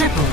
Triple